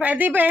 Peti pe.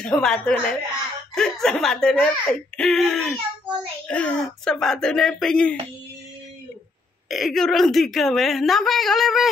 Sepatune. Sepatune pink. Sepatune pink. Iku urung digawe. Nampe kole pe.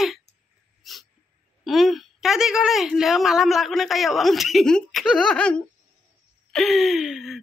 Hmm, kati kole. Lha malah mlakune kaya wong dingklang.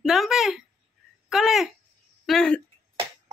Nampe. Kole. Nah,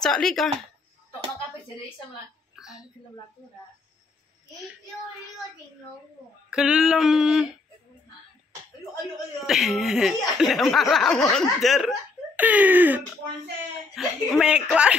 cok lika. Tokno kabeh jere iso mlaku. Anu gelem laku ora. Gelem. Lah malah mundur. Mekwan.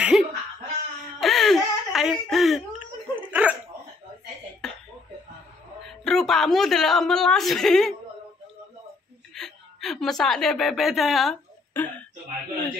Ayo. Ru- Rupamu delok melas. Mesakne pepe dah. Chụp ảnh của lần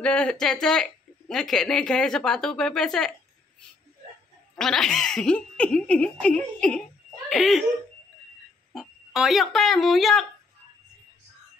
Deh, cecek ngekene gawe sepatu pepe sik. Mana? Oyok pe, muyok.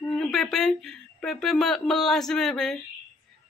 Hmm, Pepe, pepe me- melas pepe.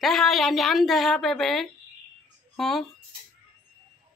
Teh yan yan teh pepe. Huh?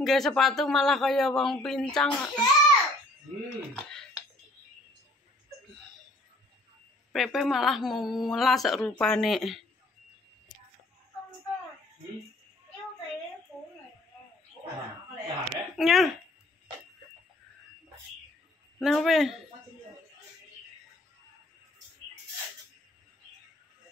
Gawe sepatu malah kaya wong pincang. Ừ. Pepe malah mau melas rupane.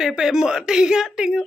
Pepe mau tinggal tinggal.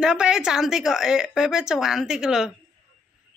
Kenapa cantik kok? Eh, Pepe cantik loh.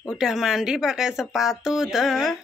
Udah mandi pakai sepatu tuh.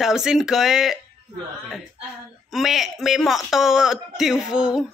Dausin koe me me mok to diufu.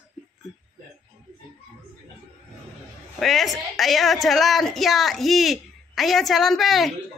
Wes, ayo jalan. Ya, yi. Ayo jalan, Pe.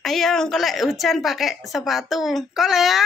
Ayo, kolek hujan pakai sepatu. Kolek ya.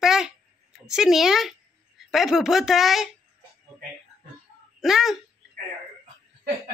Pe. Sini ya. Pe bobot deh. Nang.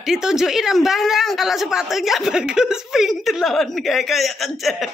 Ditunjukin Mbah Nang kalau sepatunya bagus pink telon kayak kayak kejar.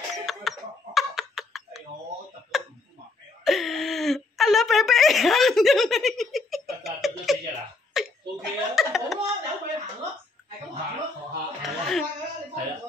Halo Pepe.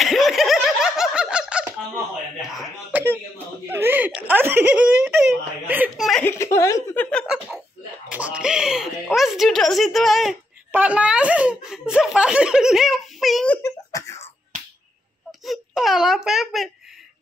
Hỏi là để hại nó cái cái mà không gì. Aduh. Hoài kan. Megan. Wes duduk situ ae. Panas. Sepatunya pink. Walah Pepe.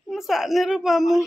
Mesakne rupamu.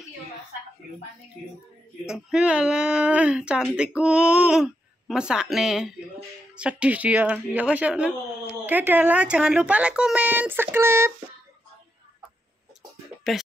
Walah, cantikku. Mesakne. Sedih dia. Ya wes ya. Dadah lah, jangan lupa like, komen, subscribe.